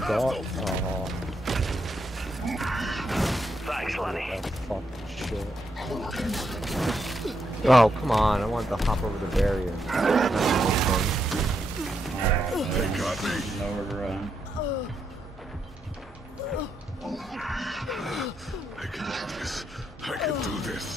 my god. Oh, Thanks, Lenny. that's fucking shit. Oh, come on. I wanted to hop over the barrier. They got me! Nowhere to run. I can do this. I can do this.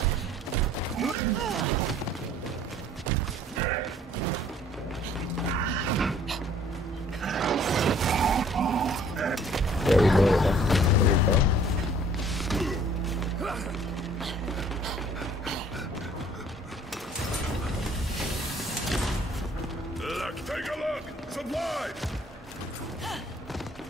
Look, take a look! Supplies!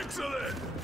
Excellent!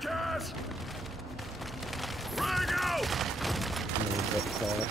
Supply cache! Frag out! That's, uh,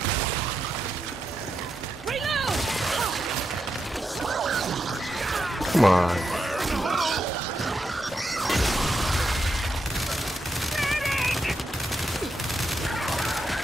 Come on.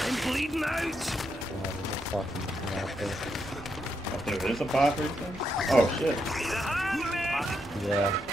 I'm bleeding out! Oh, there's a fucking thing out there. Oh, there is a pop right there? Oh shit. Need a hand, mate! Yeah.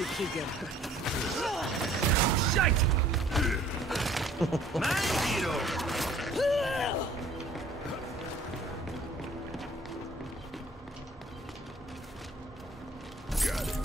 You, Keegan. Shite! Man! Got it.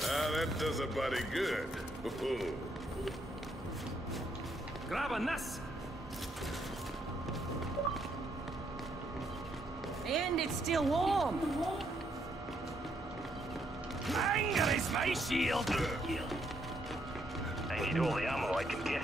Ah, that does a body good. Grabbing this! And it's still warm. Anger is my shield! I need all the ammo I can get.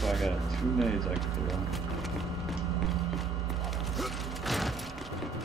So I got two nades I can throw.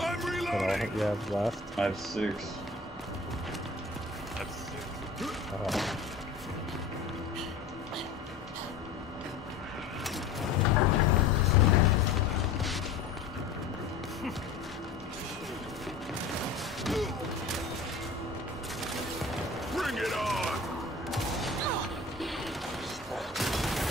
I'm reloading! But all reloading! you have left. I have six.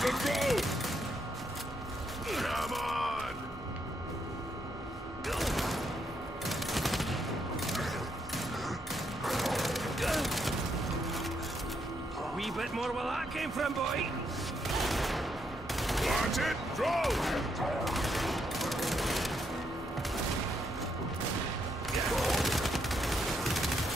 There's a ghost!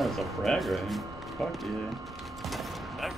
Oh, it's a frag ring. Fuck yeah.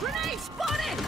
Grenade spotted!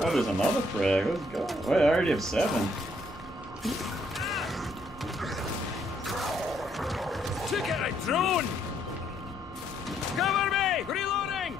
Oh, there's another frag. Let's go. Wait, I already have seven. Took out a drone! Cover me! Reloading!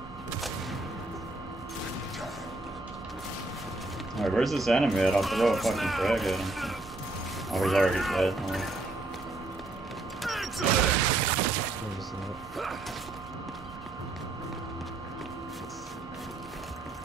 Alright, where's this enemy at? I'll throw a fucking frag at him. Oh, he's already dead. Oh.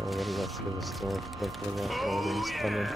Already left to the store quickly after all these coming.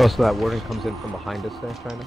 Oh, so that warning comes in from behind us there, China?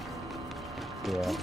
Yeah.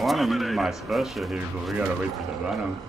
I want to use my special here, but we gotta wait for the venom.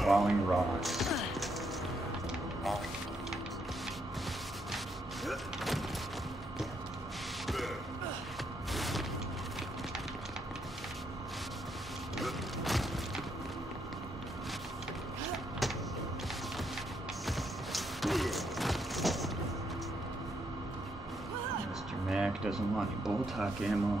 Doesn't want ammo.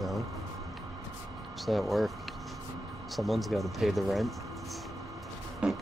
No. Does that work? Someone's got to pay the rent. Yeah.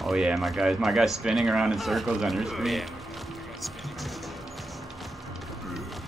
Oh yeah, my guy's my guy's spinning around in circles on your screen.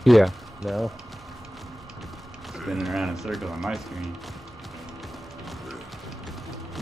Yeah. No. Spinning around in circles on my screen.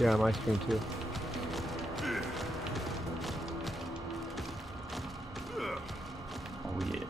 Yeah, on my screen too. Oh yeah.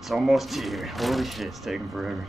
It's almost here. Holy shit, it's taking forever.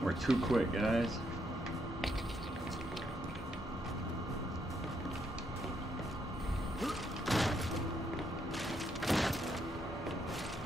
We're too quick, guys.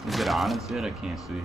Is it on us yet? I can't see.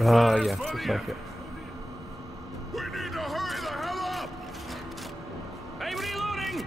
Uh, yeah, looks like it. We need to hurry the hell up! I'm reloading!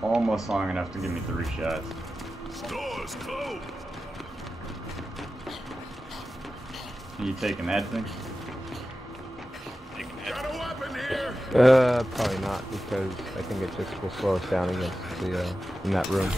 Almost long enough to give me three shots. Stores closed! Are you taking that thing? Got a weapon here! Uh, probably not because I think it just will slow us down against the uh, in that room.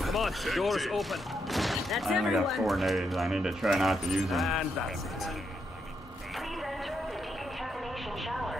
Come on, doors open. That's I only got four nades. I need to try not to use them. And that's it. Please enter the decontamination shower.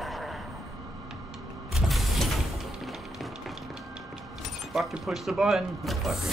Fucking push the button. Fucker.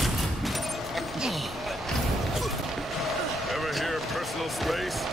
Ever hear of personal space?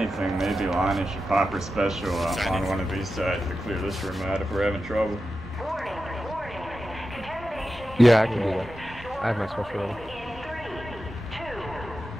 Anything, maybe Lahni should pop her special uh, on one of these sides to clear this room out if we're having trouble. Warning, warning. Yeah, I can do that. I have my special ready. In three, two,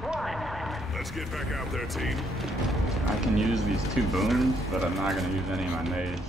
one. Let's get back out there, team. I can use these two booms, but I'm not gonna use any of my nades.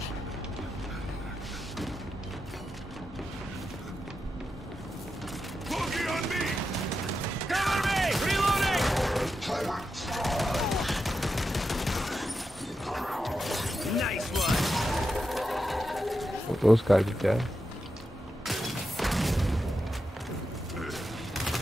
Well, those guys are dead.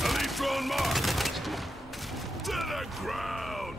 Elite drone mark! To ground!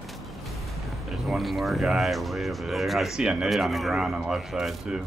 There's one more guy way over there. I see a nade on the ground on the left side too.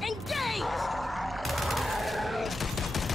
Engage!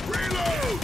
Reload!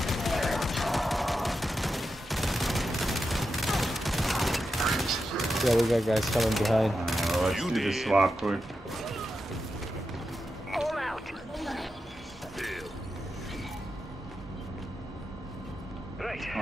Yeah, we got guys coming behind. Well, let's do the swap quick.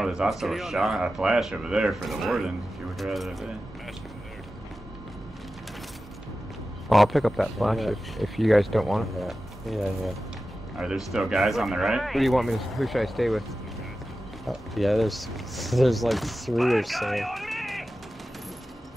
There's also a shot, a flash over there for the warden, if you would rather that. Oh, I'll pick up that flash Yeah. if, if you guys don't want it. Yeah, yeah, yeah. Are there still guys on the right? Who do you want me to? Who should I stay with? Oh, yeah, there's there's like three or so. on me!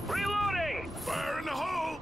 Reloading! Fire in the hole!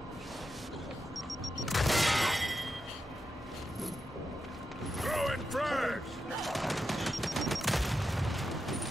Throwing frags!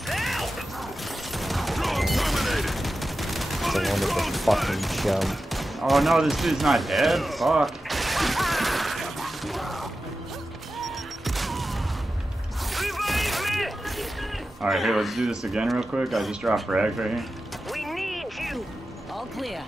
Help! Drone terminated! The one with the fucking jump. Oh no, this dude's not dead? Fuck. Alright, here, let's do this again real quick. I just dropped frags right here. We need you. All clear.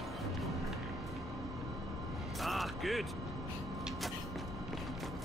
Ah, good.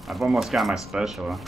I've almost got my special.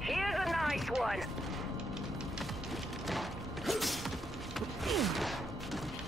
Here's a nice one.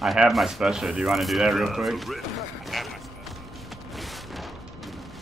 I have my special. Do you want to do that real quick?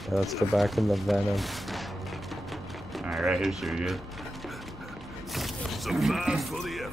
Written. Yeah, let's go back in the venom. Alright, here's your should be good. Supplies for the effort.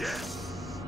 Yes.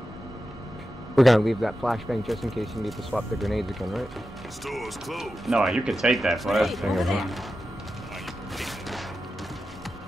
We're gonna leave that flashbang just in case you need to swap the grenades again, right? Store's closed. No, you can take that flashbang. Wait, thing. over here.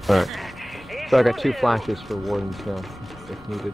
All right. So I got two flashes for wardens now, if needed.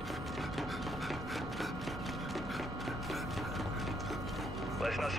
Let's not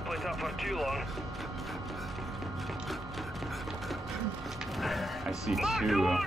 split up too long. I see Mark two. Uh,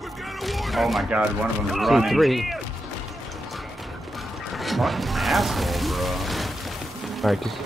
We've got a! Oh my god, one of them is Two, on, running. three. What an asshole, bro. All right, just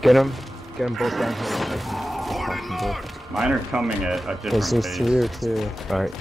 get them, get them both down here. Mine are coming at a different Was there pace. three or two? All right.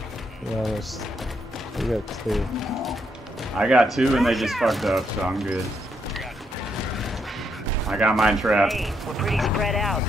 Yeah, there's. We got two. I got two and they just fucked up, so I'm good. I got mine trapped, Hey, we're pretty spread out.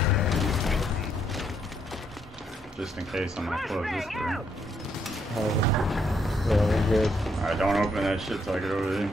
just in case I'm gonna close this door. Oh, yeah, we're good. Alright, don't open that shit till I get over there.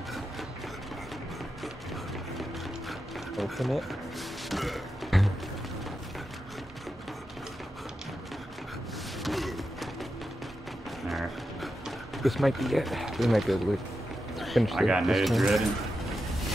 Open it. Alright, This might be it. We might be able to finish I got this nades turn. ready.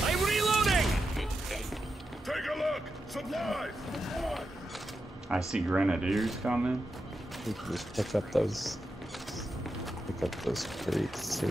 I'm reloading! Take a look! Supplies! I see grenadiers coming. We can just pick up those. Pick up those crates too.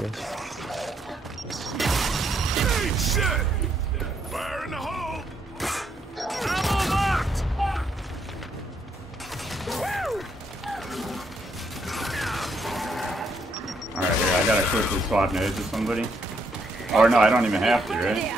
Hey, shit! Fire in the hole! Ammo marked! Alright, here, I gotta quickly swap nades with somebody. Or no, I don't even have to, right?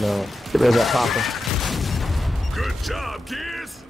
No. Get rid of that popper. Good job, kids!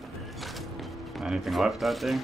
Anything left out there?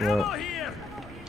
Ammo No. here!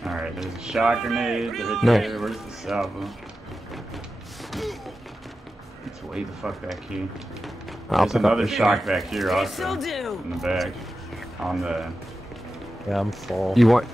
Alright, there's a shot grenade right Nice. there. Where's the salvo? It's way the fuck back here. I'll There's another this. shock back here This'll also. do. In the back. On the Yeah, I'm full. You want?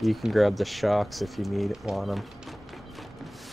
You can grab the shocks if you need want them.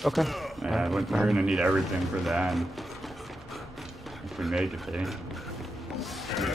Okay. Yeah, we're, we're gonna need everything for that. If we make it there.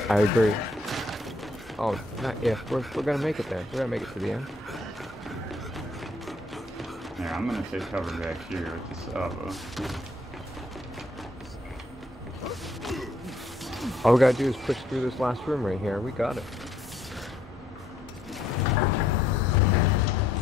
I agree. Oh, not if. We're, we're gonna make it there. We're gonna make it to the end. Yeah, I'm gonna take cover back here with the salvo. All we gotta do is push through this last room right here. We got it.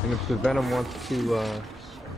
And if the Venom wants to uh,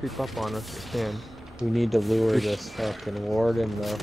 creep up on us, it can. We need to lure this fucking warden though.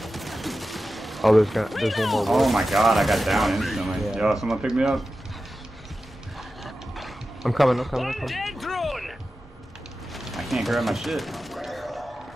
Oh, there's gonna, there's one more. Oh my god, I got down instantly. Yeah. Yo, someone pick me up. I'm coming. I'm coming. I'm coming. I can't grab my shit.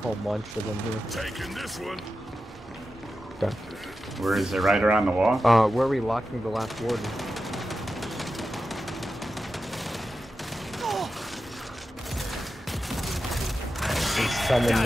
Whole bunch of them here. Taking this one! Okay. Where is it? Right around the wall? Uh, where are we locking the last warden? He's coming down.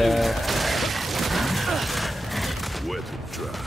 Wet and dry.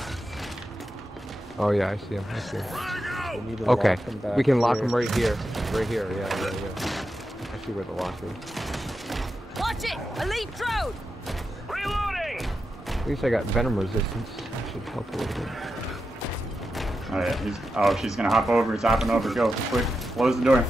Oh yeah, I see him. I see him. We Okay, him we can lock here. him right here. Right here. Yeah, yeah, yeah. I see where the lock is. Watch it! Elite drone! Reloading! At least I got venom resistance. That should help a little bit. Oh yeah, he's. Oh, she's gonna hop over. He's hopping over. Go quick. Close the door.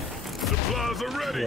Supplies are ready.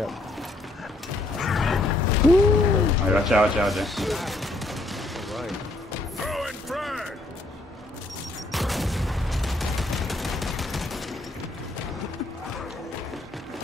Yeah. Watch out, watch out, Jay. Alright. Throw in frag.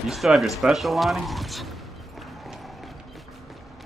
You still have your special, Lahni?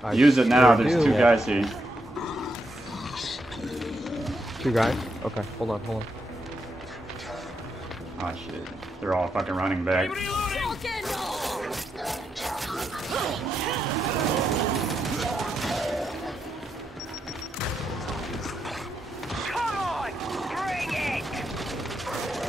I Use it now. There's do. two guys here. Two guys? Okay, hold on, hold on. Oh shit. They're all fucking running back.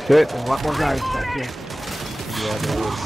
Shit, there's a lot more guys back here. Yeah, there is.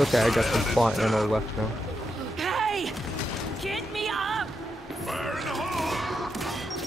Okay, I got some plot ammo left now. Hey! Get me up! Fire in the hole.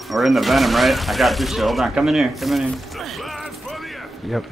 We're in the venom, right? I got this shit. Hold on. Come in here. Come in here. Supplies for the effort. Yep,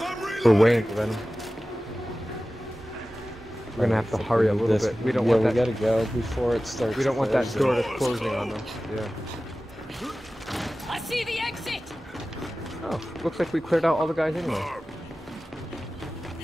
we're reloading. waiting for them. We're gonna have to hurry a little This- bit. We don't yeah, want we that. gotta go before it starts. We don't want that closing. door that's closing on us. Yeah. I see the exit! Oh, looks like we cleared out all the guys anyway.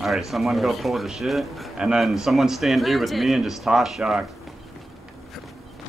All right, someone go pull the shit, and then someone stand here with me and just toss shock.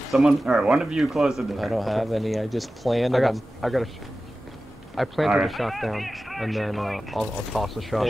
Someone, all right, one of you close the door. I don't have any. I just planted I got, them. I got a. Sh- I planted Alright. a shot down, and then uh, I'll, I'll toss a shot.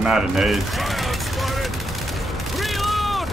I'm out of nades. Reload.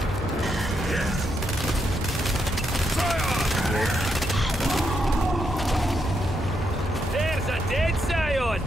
There's a dead Scion.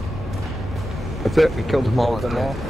That's it. We killed them all. with Them all.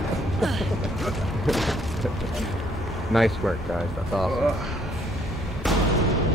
Nice work, guys. That's awesome.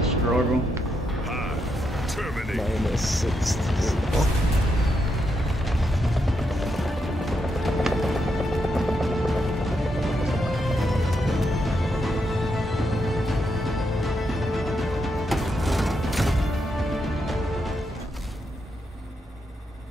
Struggle. Terminate. Minus sixty.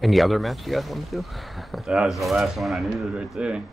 Any other match you guys want to do? That was the last one I needed right there.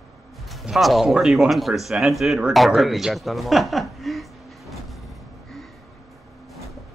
Top 41%, dude. We're Oh, really? garbage. You guys done them all?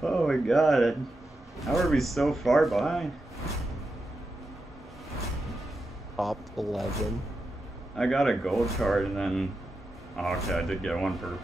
oh my god. How are we so far behind? Top eleven. I got a gold card and then. Oh, okay, I did get one purple.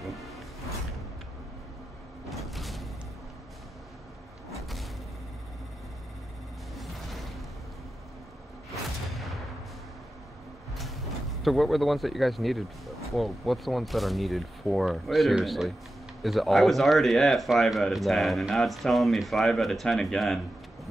So what were the ones that you guys needed? Well, what's the ones that are needed for? Wait a seriously, minute. is it all? I was already at 5 out of 10, No. and now it's telling me 5 out of 10 again.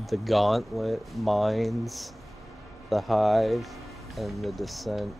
The gauntlet, mines, the hive, and the descent.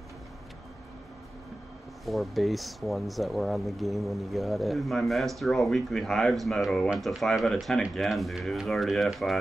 Four base ones that were on the game when you got it. Dude, my Master All Weekly Hives medal went to 5 out of 10 again, dude. It was already at 5.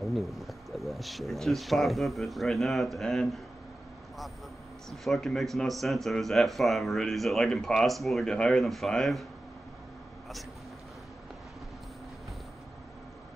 I haven't even looked at that shit. It just popped up at, right now at the end. It fucking makes no sense. I was at 5 already. Is it like impossible to get higher than 5?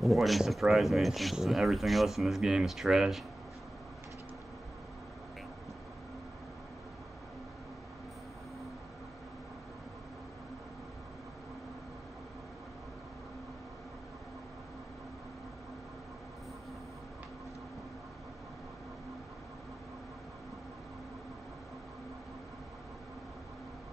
I'm gonna Wouldn't surprise me since everything else in this game is trash.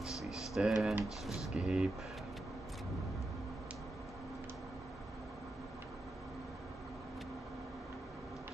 Let's see, stats, escape.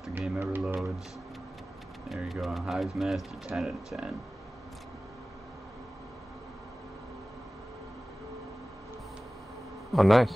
If the game ever loads. There you go, Hives Master 10 out of 10. Oh, nice.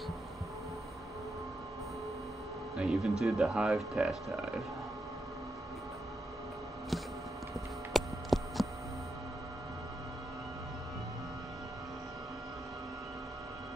I even did the Hive past Hive.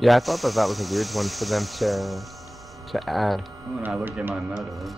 Yeah, I thought that that was a weird one for them to to add. When I look at my medals,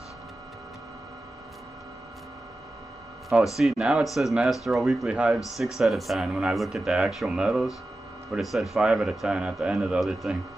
Oh, see, now it says Master All Weekly Hive 6 out of 10 when I look at the actual medals. But it said 5 out of 10 at the end of the other thing.